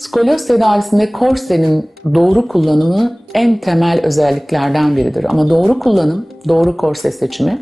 Skolyoz tedavisinde korsenin doğru kullanımı en temel özelliklerden biridir. Ama doğru kullanım, doğru korse seçimi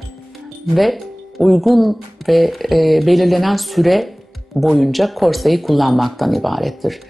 ve uygun ve e, belirlenen süre boyunca korseyi kullanmaktan ibarettir.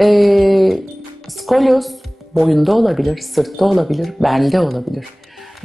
E, skolyoz boyunda olabilir, sırtta olabilir, belde olabilir.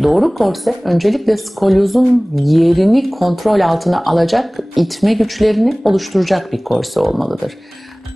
Doğru korse öncelikle skolyozun yerini kontrol altına alacak itme güçlerini oluşturacak bir korse olmalıdır.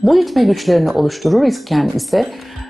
Bu itme güçlerini oluştururken ise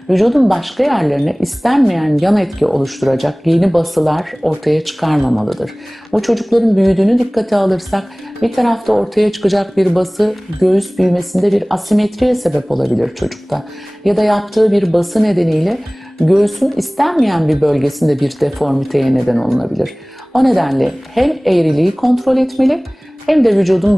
vücudun başka yerlerine istenmeyen yan etki oluşturacak yeni basılar ortaya çıkarmamalıdır. Bu çocukların büyüdüğünü dikkate alırsak bir tarafta ortaya çıkacak bir bası göğüs büyümesinde bir asimetriye sebep olabilir çocukta. Ya da yaptığı bir bası nedeniyle göğsün istenmeyen bir bölgesinde bir deformiteye neden olunabilir. O nedenle hem eğriliği kontrol etmeli hem de vücudun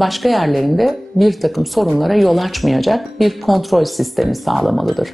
başka yerlerinde bir takım sorunlara yol açmayacak bir kontrol sistemi sağlamalıdır.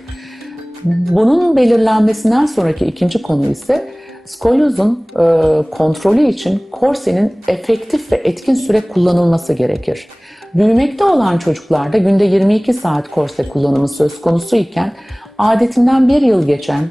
Bunun belirlenmesinden sonraki ikinci konu ise skolyozun e, kontrolü için korsenin efektif ve etkin süre kullanılması gerekir. Büyümekte olan çocuklarda günde 22 saat korse kullanımı söz konusu iken adetinden bir yıl geçen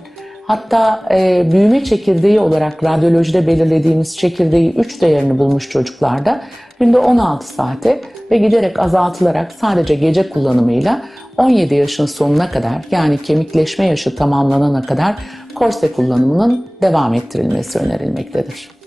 hatta e, büyüme çekirdeği olarak radyolojide belirlediğimiz çekirdeği 3 değerini bulmuş çocuklarda günde 16 saate ve giderek azaltılarak sadece gece kullanımıyla 17 yaşın sonuna kadar yani kemikleşme yaşı tamamlanana kadar korse kullanımının devam ettirilmesi önerilmektedir.